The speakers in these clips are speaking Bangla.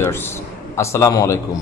ভিউয়ার্স, আসসালামু আলাইকুম।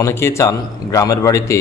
অনেকে চান গ্রামের বাড়িতে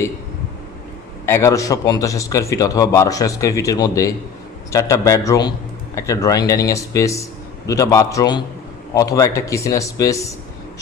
এগারোশো পঞ্চাশ স্কোয়ার ফিট অথবা বারোশো স্কোয়ার ফিটের মধ্যে চারটা বেডরুম একটা ড্রয়িং ডাইনিং স্পেস দুটা বাথরুম অথবা একটা কিচেন স্পেস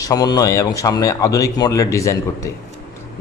সমন্বয়ে এবং সামনে আধুনিক মডেলের ডিজাইন করতে।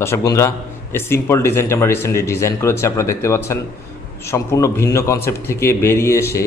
দর্শক বন্ধুরা, এই সিম্পল ডিজাইনটি আমরা রিসেন্টলি ডিজাইন করেছি, আপনারা দেখতে পাচ্ছেন। সম্পূর্ণ ভিন্ন কনসেপ্ট থেকে বেরিয়ে এসে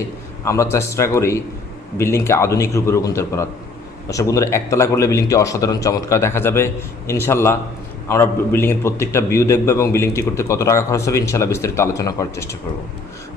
আমরা চেষ্টা করি বিল্ডিংকে আধুনিক রূপে রূপান্তর করার। দর্শক বন্ধুরা, একতলা করলে বিল্ডিংটি অসাধারণ, চমৎকার দেখা যাবে। ইনশাল্লাহ আমরা বিল্ডিংয়ের প্রত্যেকটা ভিউ দেখব এবং বিল্ডিংটি করতে কত টাকা খরচ হবে ইনশাল্লাহ বিস্তারিত আলোচনা করার চেষ্টা করব।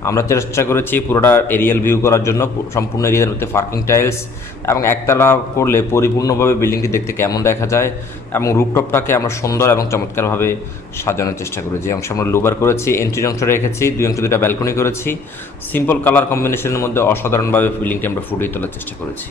আমরা চেষ্টা করেছি পুরোটা এরিয়াল ভিউ করার জন্য সম্পূর্ণ এরিয়ার মধ্যে পার্কিং টাইলস এবং একতলা করলে পরিপূর্ণভাবে বিল্ডিংটি দেখতে কেমন দেখা যায় এবং রুপটপটাকে আমরা সুন্দর এবং চমৎকারভাবে সাজানোর চেষ্টা করি যে অংশ আমরা লোবার করেছি এন্ট্রি অংশ রেখেছি, দুই অংশ দুটা ব্যালকনি করেছি। সিম্পল কালার কম্বিনেশনের মধ্যে অসাধারণভাবে বিল্ডিংটি আমরা ফুটিয়ে তোলার চেষ্টা করেছি।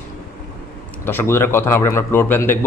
দর্শক বন্ধুরা, কথা না বলে আমরা ফ্লোর প্ল্যান দেখব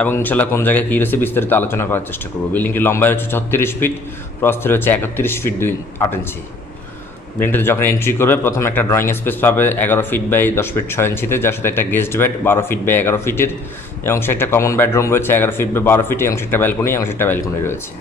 এবং ইনশাল্লাহ কোন জায়গায় কী রয়েছে বিস্তারিত আলোচনা করার চেষ্টা করব। বিল্ডিংটি লম্বায় হচ্ছে ছত্রিশ ফিট প্রস্থের হচ্ছে একত্রিশ ফিট দুই আট ইঞ্চি বিল্ডিংটিতে যখন এন্ট্রি করবে, প্রথম একটা ড্রয়িং স্পেস পাবে এগারো ফিট বাই দশ ফিট ছয় ইঞ্চিতে যার সাথে একটা গেস্ট বেড বারো ফিট বাই এগারো ফিটের এবং সে একটা কমন বেডরুম রয়েছে এগারো ফিট বাই বারো ফিট এবং সেটা ব্যালকনি এবং সেটা ব্যালকনি রয়েছে।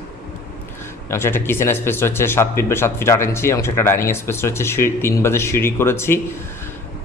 এবং সেটা কিচেন স্পেস রয়েছে সাত ফিট বাই সাত ফিট আট ইঞ্চি এবং সেটা ডাইনিং স্পেস রয়েছে তিন বাজে সিঁড়ি করেছি।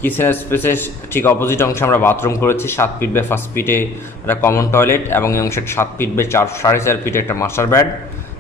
কিচেন স্পেসের ঠিক অপোজিট অংশে আমরা বাথরুম করেছি। সাত ফিট বাই ফার্স্ট ফিটে একটা কমন টয়লেট এবং এই অংশের সাত ফিট বাই চার, সাড়ে চার ফিটে একটা মাস্টার বেড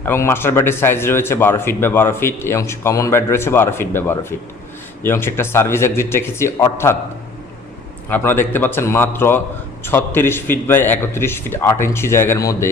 এবং মাস্টার বেডের সাইজ রয়েছে বারো ফিট বাই বারো ফিট এই অংশে কমন বেড রয়েছে বারো ফিট বাই বারো ফিট এই অংশে একটা সার্ভিস এক্সিট রেখেছি। অর্থাৎ আপনারা দেখতে পাচ্ছেন মাত্র ছত্রিশ ফিট বাই একত্রিশ ফিট আট ইঞ্চি জায়গার মধ্যে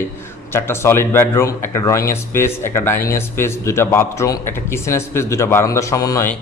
চারটা সলিড বেডরুম একটা ড্রয়িং স্পেস একটা ডাইনিং স্পেস দুটা বাথরুম একটা কিচেন স্পেস দুটা বারান্দার সমন্বয়ে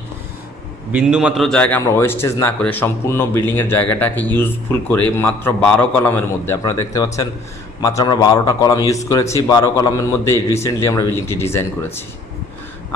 বিন্দুমাত্র জায়গা আমরা ওয়েস্টেজ না করে সম্পূর্ণ বিল্ডিংয়ের জায়গাটাকে ইউজফুল করে মাত্র বারো কলামের মধ্যে, আপনারা দেখতে পাচ্ছেন, মাত্র আমরা বারোটা কলাম ইউজ করেছি, বারো কলামের মধ্যে রিসেন্টলি আমরা বিল্ডিংটি ডিজাইন করেছি।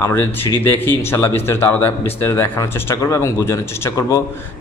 আমরা যদি থ্রি দেখি ইনশাল্লাহ বিস্তারিত আরও বিস্তারিত দেখানোর চেষ্টা করব এবং বোঝানোর চেষ্টা করব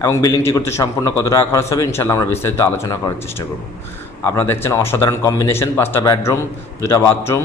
এবং বিল্ডিংটি করতে সম্পূর্ণ কত টাকা খরচ হবে ইনশাল্লাহ আমরা বিস্তারিত আলোচনা করার চেষ্টা করব। আপনারা দেখছেন অসাধারণ কম্বিনেশন পাঁচটা বেডরুম দুটা বাথরুম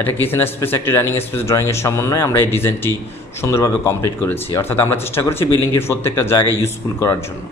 একটা কিচেন স্পেস একটা ডাইনিং স্পেস ড্রয়িংয়ের সমন্বয়ে আমরা এই ডিজাইনটি সুন্দরভাবে কমপ্লিট করেছি। অর্থাৎ আমরা চেষ্টা করেছি বিল্ডিংটির প্রত্যেকটা জায়গায় ইউজফুল করার জন্য।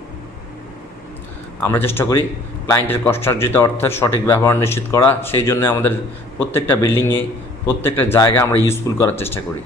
আমরা চেষ্টা করি ক্লায়েন্টের কষ্টার্জিত অর্থের সঠিক ব্যবহার নিশ্চিত করা, সেই জন্য আমাদের প্রত্যেকটা বিল্ডিংয়ে প্রত্যেকটা জায়গা আমরা ইউজফুল করার চেষ্টা করি।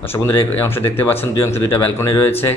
দর্শক বন্ধুরা, এই অংশে দেখতে পাচ্ছেন দুই অংশে দুইটা ব্যালকনি রয়েছে।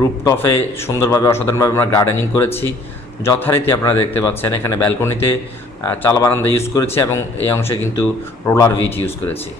রুপটপে সুন্দরভাবে অসাধারণভাবে আমরা গার্ডেনিং করেছি। যথারীতি আপনারা দেখতে পাচ্ছেন, এখানে ব্যালকনিতে চাল বারান্দা ইউজ করেছি এবং এই অংশে কিন্তু রোলার ভিট ইউজ করেছি।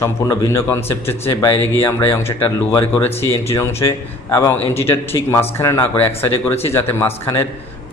সম্পূর্ণ ভিন্ন কনসেপ্ট হচ্ছে, বাইরে গিয়ে আমরা এই অংশে একটা লুভার করেছি এন্ট্রির অংশে এবং এন্ট্রিটার ঠিক মাঝখানে না করে এক সাইডে করেছি যাতে মাঝখানের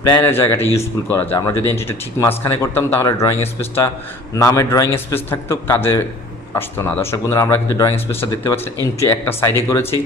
প্ল্যানের জায়গাটা ইউজফুল করা যায়। আমরা যদি এন্ট্রিটা ঠিক মাঝখানে করতাম তাহলে ড্রয়িং স্পেসটা নামের ড্রয়িং স্পেস থাকতো, কাজে আসতো না। দর্শক বন্ধুরা, আমরা কিন্তু ড্রয়িং স্পেসটা দেখতে পাচ্ছি এন্ট্রি একটা সাইডে করেছি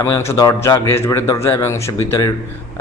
এবং অংশ দরজা গ্রেস্ট বেডের দরজা এবং অংশ ভিতরের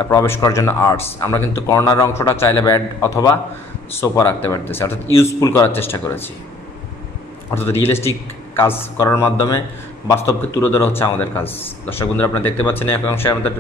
প্রবেশ করার জন্য আর্টস আমরা কিন্তু কর্নার অংশটা চাইলে ব্যাড অথবা সোফা রাখতে পারতেছি, অর্থাৎ ইউজফুল করার চেষ্টা করেছি। অর্থাৎ রিয়েলিস্টিক কাজ করার মাধ্যমে বাস্তবকে তুলে ধরা হচ্ছে আমাদের কাজ। দর্শক বন্ধুরা, আপনারা দেখতে পাচ্ছেন এক অংশে আমাদের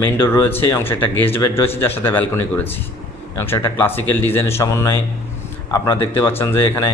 মেইন ডোর রয়েছে, এই অংশে একটা গেস্ট বেড রয়েছে, যার সাথে ব্যালকনি করেছি। এই অংশে একটা ক্লাসিক্যাল ডিজাইনের সমন্বয়ে আপনারা দেখতে পাচ্ছেন যে এখানে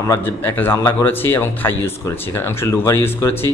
আমরা একটা জানলা করেছি এবং থাই ইউজ করেছি। এখানে অংশে লুভার ইউজ করেছি।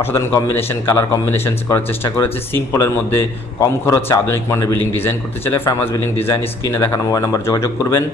অসাধারণ কম্বিনেশন কালার কম্বিনেশন করার চেষ্টা করেছে। সিম্পলের মধ্যে কম খরচে আধুনিক মানের বিল্ডিং ডিজাইন করতে চাইলে ফেমাস বিল্ডিং ডিজাইন স্ক্রিনে দেখানো মোবাইল নাম্বার যোগাযোগ করবেন।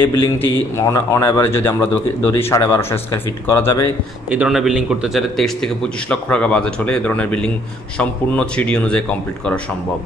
এই বিল্ডিংটি অন অ্যাভারেজ যদি আমরা ধরি সাড়ে বারোশো স্কোয়ার ফিট করা যাবে। এই ধরনের বিল্ডিং করতে চাইলে তেইশ থেকে পঁচিশ লক্ষ টাকা বাজেট হলে এই ধরনের বিল্ডিং সম্পূর্ণ থ্রিডি অনুযায়ী কমপ্লিট করা সম্ভব।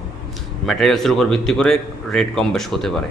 ম্যাটেরিয়ালসের উপর ভিত্তি করে রেট কম বেশ হতে পারে।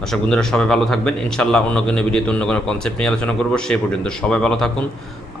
দর্শক বন্ধুরা, সবাই ভালো থাকবেন। ইনশাল্লাহ অন্য কোনো ভিডিওতে অন্য কোনো কনসেপ্ট নিয়ে আলোচনা করব। সে পর্যন্ত সবাই ভালো থাকুন।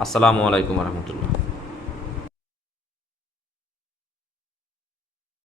আসসালামু আলাইকুম রহমতুল্লাহ।